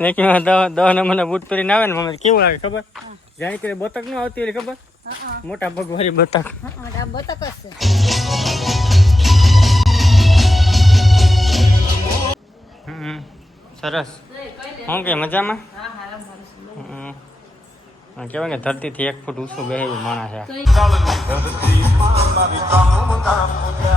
લેકિન દવા દહ મને બૂટ પહેરીને આવે ને મમ્મી કેવું લાગે ખબર? જાણે કે બતક ન આવતી હોય ખબર? હા મોટા પગવાળી બતક. બતક જ છે. હમ સરસ. હું કે મજામાં? કેવાય કે ધરતીથી એક ફૂટ ઊંચું બેહેલું માણસ છે.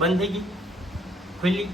બંધ થઈ ગઈ? ખુલ્લી?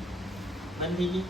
બંધ થઈ ગઈ?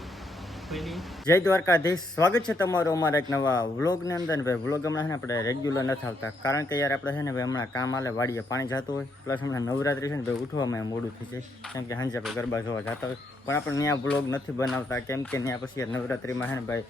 જય દ્વારકાધીશ. સ્વાગત છે તમારું અમારા એક નવા વ્લોગની અંદર. ભાઈ, વ્લોગ હમણાં છે ને આપણે રેગ્યુલર નથી આવતા. કારણ કે યાર આપણે છે ને ભાઈ હમણાં કામ આલે, વાડીએ પાણી જતું હોય. પ્લસ હમણાં નવરાત્રી છે ને ભાઈ, ઉઠવામાં મોડું થઈ જાય. કેમ કે સાંજે આપણે ગરબા જોવા જતા હોય. પણ આપણે ત્યાં વ્લોગ નથી બનાવતા. કેમ કે ત્યાં પછી નવરાત્રીમાં છે ને ભાઈ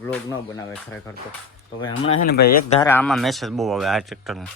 વ્લોગ ન બનાવે ખરેખર તો. ભાઈ, હમણાં છે ને ભાઈ, એક ધારા આમાં મેસેજ બહુ આવે આ ટ્રેક્ટરનો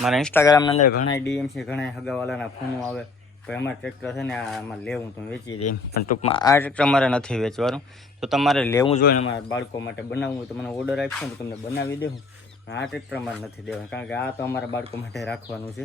મારા ઇન્સ્ટાગ્રામની અંદર ઘણા ડીએમ છે ઘણા હગાવાલાના ફોનો આવે. ભાઈ અમારે ટ્રેક્ટર છે ને આમાં લેવું તો વેચી દઈએ પણ ટૂંકમાં આ ટ્રેક્ટર મારે નથી વેચવાનું. તો તમારે લેવું જોઈએ અમારા બાળકો માટે બનાવવું હોય તો મને ઓર્ડર આપશો તો તમને બનાવી દેવું આ ટ્રેક્ટર મારે નથી દેવાનું, કારણ કે આ તો અમારા બાળકો માટે રાખવાનું છે.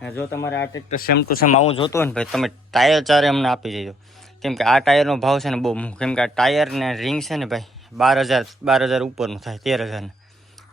અને જો તમારે આ ટ્રેક્ટર સેમ ટુ સેમ આવું જોતું હોય ને ભાઈ, તમે ટાયર ચારે અમને આપી દેજો. કેમ કે આ ટાયરનો ભાવ છે ને બહુ. કેમ કે આ ટાયર ને રિંગ છે ને ભાઈ, બાર હજાર બાર હજાર ઉપરનું થાય, તેર હજારનું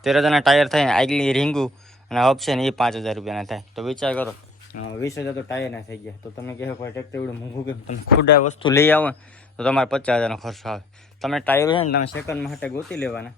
તેર હજારના ટાયર થાય ને આગલી રીંગું અને હબ ને એ પાંચ હજાર રૂપિયાના થાય. તો વિચાર કરો. વીસ હજાર તો ટાયરના થઈ ગયા. તો તમે કહો કોઈ ટ્રેક્ટર એવડું મોંઘું કે તમે ખુદા વસ્તુ લઈ આવો તો તમારે પચાસ હજારનો ખર્ચો આવે. તમે ટાયર છે ને, તમે સેકન્ડ માટે ગોતી લેવાના.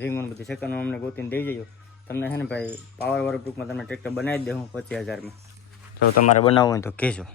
રીંગણ બધી સેકન્ડમાં અમને ગોતીને દઈ જજો. તમને છે ને ભાઈ પાવરવાળું ટૂંકમાં તમે ટ્રેક્ટર બનાવી દે હું પચીસ હજારમાં. તો તમારે બનાવવું હોય તો કહેજો.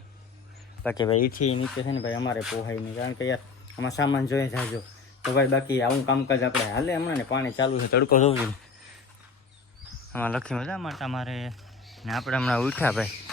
બાકી ભાઈ એથી નીચે છે ને ભાઈ, અમારે પોહાય નહીં. કારણ કે યાર, આમાં સામાન જોઈએ જાજો. તો ભાઈ, બાકી આવું કામકાજ આપણે હાલે હમણાં ને, પાણી ચાલુ છે, તડકો જોઉં છું આમાં લખી મજા માટે અમારે ને આપણે હમણાં ઉઠ્યા ભાઈ.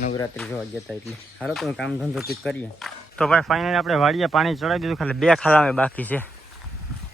નવરાત્રી જોવા જતા એટલે. હાલો તો કામ ધંધો ઠીક કરીએ. તો ભાઈ ફાઇનલી આપણે વાડીએ પાણી ચડાવી દીધું, ખાલી બે ખાલામે બાકી છે.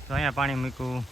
તો અહીંયા પાણી મૂક્યું.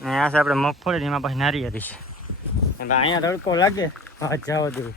અને આ છે આપણે મગફળી એમાં પછી નારિયેરી છે. અહીંયા તડકો લાગે. હા, જવા દેવું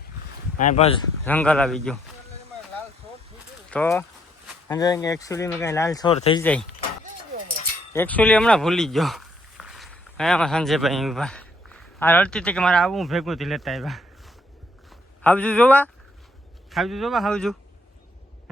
અહીંયા બસ જંગલ આવી ગયું. તો કે એકચ્યુઅલીમાં કંઈ લાલ છોર થઈ જાય. એકચ્યુઅલી હમણાં ભૂલી ગયો. અહીંયા સંજય ભાઈ. આ રડતી હતી કે મારે આવું ભેગું થી લેતા આવ્યા. હાવજુ જોવા. આવજો જોવા આવજો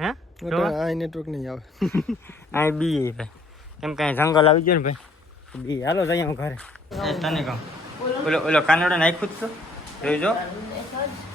હે? આ નેટવર્ક નહીં આવે. આ બી ભાઈ. કેમ કે જંગલ આવી ગયો ને ભાઈ? બી હાલો જઈએ હું ઘરે. તને કહું. ઓલો ઓલો કાનડો નાખ્યું જ તો? જોઈજો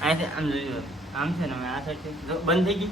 અહીંથી આમ જોઈજો આમ છે ને અમે આ સાઈડ બંધ થઈ ગઈ.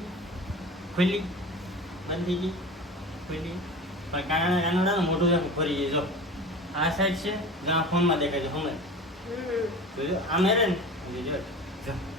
ખુલ્લી. બંધ થઈ ગઈ. ખુલ્લી. પણ કાનડા કાનડા મોટું છે ફરી જાય જો. આ સાઈડ છે જ્યાં ફોનમાં દેખાય છે હમણાં. જોઈજો આમ હેરે ને જોજો જો. આ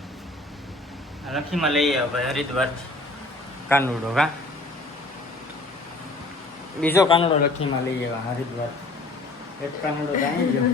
લખીમાં લઈએ ભાઈ હરિદ્વારથી કાનુડો કા બીજો કાનુડો લખીમાં લઈ આવ્યા હરિદ્વાર એક કાનુડો અહીં ગયો.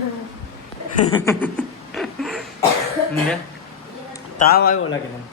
તાવ આવ્યો લાગે મને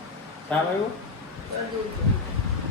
તાવ આવ્યો?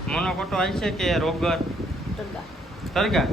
મોનોકોટો આવી છે કે રોગર? ટગા. તરગા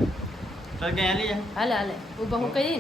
તરગા હાલી જા. હાલે હાલે. ઊભા હું કહી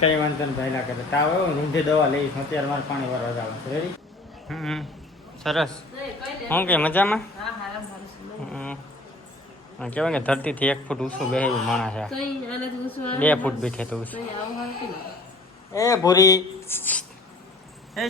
કઈ વાંધો નહીં ભાઈ ના કરે તાવ આવ્યો ઊંધી દવા લઈશ અત્યારે મારે પાણી ભરવા જવાનું છે. રેડી સરસ. હું કે મજામાં? કેવાય કે ધરતીથી એક ફૂટ ઊંચું બે માણસ બે ફૂટ બેઠે તો? એ ભૂરી. એ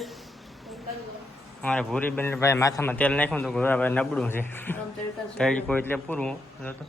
અમારે ભૂરી બેન ભાઈ માથામાં તેલ નાખ્યું તો ભાઈ નબળું છે. તડકો એટલે પૂરું. તો.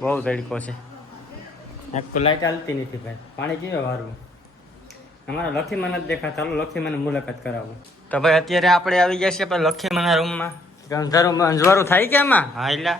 બહુ તડકો છે. એક તો લાઈટ હાલતી નથી ભાઈ. પાણી કેવું વારવું અમારા લખીમાં નથી દેખાતા ચાલો લખીમાની મુલાકાત કરાવો. તો ભાઈ અત્યારે આપણે આવી ગયા છીએ આપણે લખીમાના રૂમમાં. અંધારું અંજવારું થાય કે એમાં હા એટલે.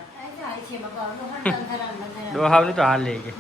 ડોહાવની તો હાલ લઈ ગઈ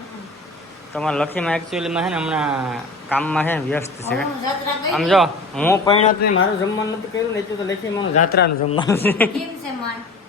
તમારા લખીમાં એકચ્યુઅલીમાં છે ને હમણાં કામમાં છે વ્યસ્ત છે. હું આમ જો હું પરિણત નહીં મારું જમવાનું નથી કર્યું ને એટલું તો લખીમાનું જાત્રાનું જમવાનું છે. કેમ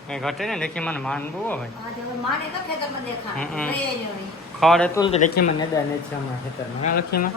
કઈ ઘટે ને લેખીમાનું માન બહુ હોય. ભાઈ. ખડ હતું ને લેખીમાં નેદા ને છે હમણાં ખેતરમાં હા લખીમાં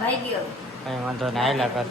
ભાઈ વાંધો ને આયલા કર.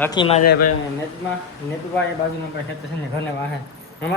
લખીમાં જાય ભાઈ નેતમાં નેતવા એ બાજુમાં આપણે ખેતર છે ને ઘરને વાહે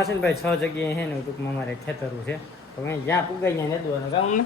છે ને ભાઈ છ જગ્યાએ છે ને ટૂંકમાં અમારે ખેતરું છે તો અહીં જ્યાં પુગાઈ ત્યાં નેદવાનું કામ ને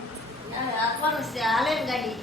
ના, છે. હાલે ગાડી.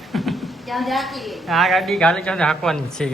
ત્યાં જાતી રહી. આ ગાડી ગાલી ચાલે હાંકવાની છે.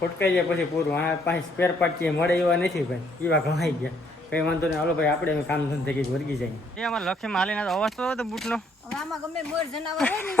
ફોટકાઈ જાય પછી પૂરું આ પાસે સ્પેર પાર્ટ મળે એવા નથી ભાઈ એવા ઘણાઈ ગયા કઈ વાંધો નહીં. હાલો ભાઈ આપણે કામ ધંધે કઈ વર્ગી જાય. એ અમારે લખી માલીના તો અવાજ તો હતો બૂટ નો આમાં ગમે મોર જનાવર હોય ને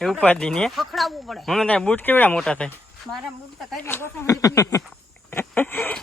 એ ઉપાધિ ને ખખડાવવું પડે. મને ત્યાં બૂટ કેવડા મોટા થાય? મારા બૂટ તો કઈ ના પૂરી જાય.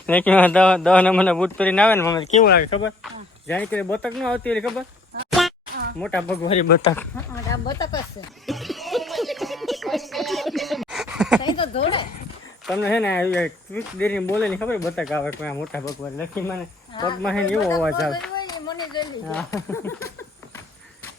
લેકીમાં દહ દહ નંબરના બૂટ પહેરીને આવે ને મમ્મી કેવું લાગે ખબર? જાણે કે બતક ન આવતી હોય ખબર? મોટા ભગવારી બતક. બતક જ છે. તો દોડે તમને છે ને ક્વિકની ખબર બતક આવે આ મોટા ભગવાન લખી મને. પગમાં છે એવો અવાજ આવે.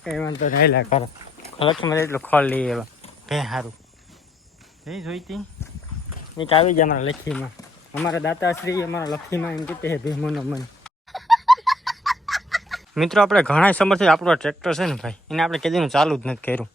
કઈ વાંધો નહીં લે કરો. મને એટલું ખોલ લઈએ એવા ભે સારું એ જોઈતી? એક આવી ગયા અમારા લખીમાં. અમારા દાતાશ્રી અમારા લખીમાં એમ કીધે ભે મનો મન. મિત્રો આપણે ઘણા સમયથી આપણો ટ્રેક્ટર છે ને ભાઈ એને આપણે કેદીનું ચાલુ જ નથી કર્યું.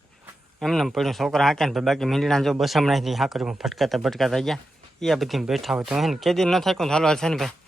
એમને એમ પડ્યું છોકરા હાંકે ને ભાઈ બાકી મીંડણા જો બસ હમણાંથી હાકરીમાં ભટકાતા ભટકાતા ગયા. એ આ બધી બેઠા હોય તો એને કેદી ન થાય કોઈ ચાલવા છે ને ભાઈ.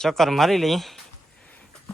ચક્કર મારી લઈએ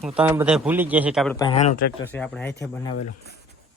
હું તમે બધા ભૂલી ગયા છે કે આપણે પાસે નાનું ટ્રેક્ટર છે, આપણે અહીંથી બનાવેલું.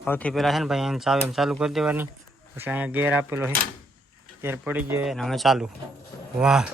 સૌથી પહેલાં છે ને ભાઈ, એને ચાવી એમ ચાલુ કરી દેવાની. પછી અહીંયા ગેર આપેલો છે. ગેર પડી ગયો અને હવે ચાલુ. વાહ.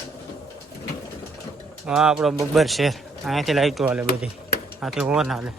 વાહ, આપણો બબ્બર શેર અહીંયાથી લાઈટો હાલે બધી. આથી હોર ના હાલે.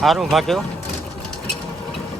સારું, ભાગ્યો.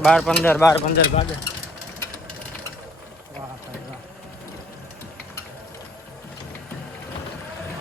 બાર પંદર બાર પંદર ભાગે વાહ ભાઈ વાહ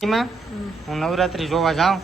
હું નવરાત્રી જોવા જાઉં.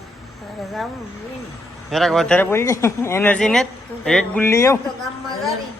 જરાક વધારે બોલી એનર્જી ને રેડ બુલ લઈ આવું. તો ગામમાં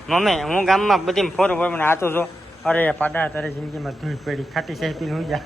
મમ્મી હું ગામમાં બધી ફોર ફોર મને આ તો જો અરે પાડા તારે જિંદગીમાં ધૂળ પડી ખાટી સાહેબ પીને હું જા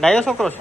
ડાયો છોકરો છે?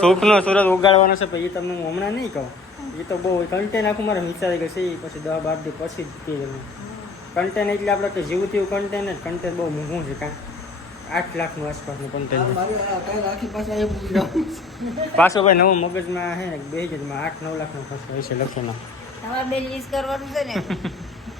સુખનો સુરત ઉગાડવાનો છે. પછી એ તમને હું હમણાં નહીં કહું. એ તો બહુ કન્ટેન આખું મારે વિચારી કે છે પછી દવા બાર દી પછી જ પી કન્ટેન એટલે આપણે કે જીવ થયું કન્ટેન જ. કન્ટેન બહુ મોંઘું છે કાં આઠ લાખનું આસપાસનું કન્ટેન પાછો ભાઈ નવું મગજમાં હે ને બે હજારમાં આઠ નવ લાખનો ખર્ચો હોય છે લખીને. તમારે બે લીસ કરવાનું છે ને?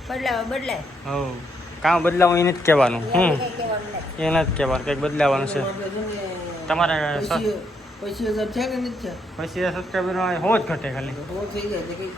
બદલાવે બદલાય. હવ કામ બદલાવું એને જ કહેવાનું. હમ. એને નથી. કહેવાનું. કંઈક બદલાવાનું છે. તમારે પચીસ હજાર છે કે નથી? પચીસ હજાર સબસ્ક્રાઈબર હો જ ઘટે ખાલી. થઈ જાય કઈ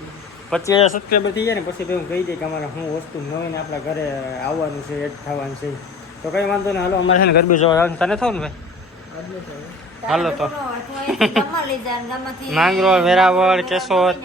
પચીસ હજાર સબસ્ક્રાઈબર થઈ જાય ને પછી તો હું કહી દઈએ કે અમારે હું વસ્તુ નવીને આપણા ઘરે આવવાનું છે એડ થવાનું છે. તો કંઈ વાંધો નહીં. હાલો અમારે છે ને ગરબી જોવા જવાનું. તને થયું ને ભાઈ? હાલો તો. જાય માંગરોળ વેરાવળ કેશોદ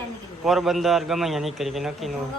પોરબંદર ગમે અહીંયા નીકળી કે નક્કી ન જાય.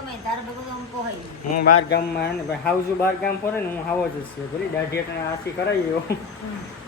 જાય. હું બાર ગામમાં ને ભાઈ હાઉસ બાર ગામ ફરે ને હું હાવ જ છું. ભલે દાઢી એટલે આસી કરાવી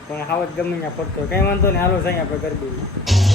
પણ હાવ જ ગમે ત્યાં ફરતો. કંઈ વાંધો નહીં. હાલો સાંઈ આપણે ગરબી.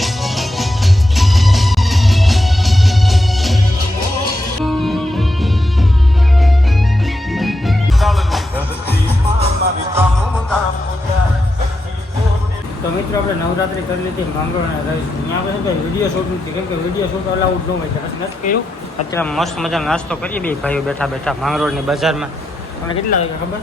નવરાત્રી કરી લીધી માંગરોળના રહીશું ત્યાં પછી શું વીડિયો શૂટ નથી કેમ કે વીડિયો શૂટ અલાઉડ ન હોય છે નથી કર્યું. અત્યારે મસ્ત મજાનો નાસ્તો કરીએ, બે ભાઈઓ બેઠા બેઠા માંગરોળની બજારમાં. તમને કેટલા વાગે ખબર?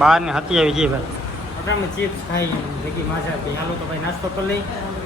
બાર ને હતી આવી જઈએ ભાઈ. આપણે ચિપ્સ ખાઈ ભેગી માજા પી હાલો તો ભાઈ નાસ્તો કરી લઈ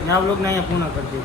ને આ લોકોને અહીંયા પૂર્ણ કરી દઈએ.